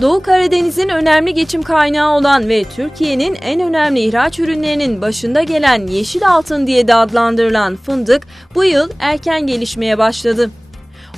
Doğu Karadeniz'in önemli geçim kaynağı olan ve Türkiye'nin en önemli ihraç ürünlerinin başında gelen yeşil altın diye de adlandırılan fındık bu yıl erken gelişmeye başladı.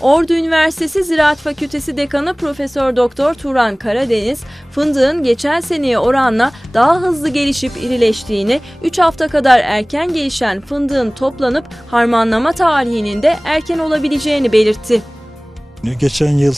Ordu Üniversitesi Ziraat Fakültesi Dekanı Profesör Doktor Turan Karadeniz, fındığın geçen seneye oranla daha hızlı gelişip irileştiğini, 3 hafta kadar erken gelişen fındığın toplanıp harmanlama tarihinin de erken olabileceğini belirtti. Geçen yıl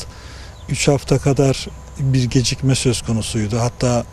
3 hafta kadar bir gecikme söz konusuydu. Hatta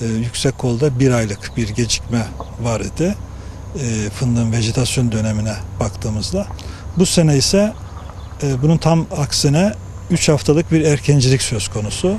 e, yüksek kolda bir aylık bir gecikme var idi. E, fındığın vejetasyon dönemine baktığımızda. Bu sene ise e, bunun tam aksine 3 haftalık bir erkencilik söz konusu.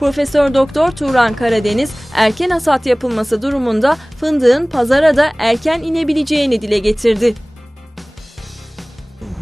Profesör Doktor Turan Karadeniz erken hasat yapılması durumunda fındığın pazara da erken inebileceğini dile getirdi.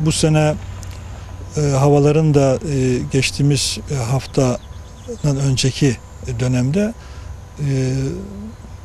Bu sene e, havaların da e, geçtiğimiz e, haftanın önceki dönemde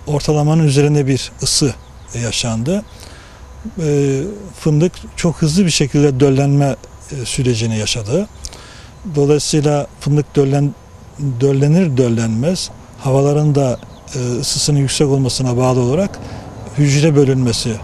ortalamanın üzerinde bir ısı yaşandı. Fındık çok hızlı bir şekilde döllenme sürecini yaşadı. Dolayısıyla fındık döllen, döllenir döllenmez havaların da ısısının yüksek olmasına bağlı olarak hücre bölünmesi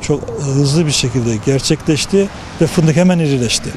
çok hızlı bir şekilde gerçekleşti ve fındık hemen irileşti.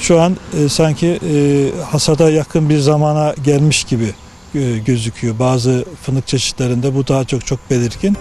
Şu an e, sanki e, hasada yakın bir zamana gelmiş gibi e, gözüküyor. Bazı fındık çeşitlerinde bu daha çok çok belirgin.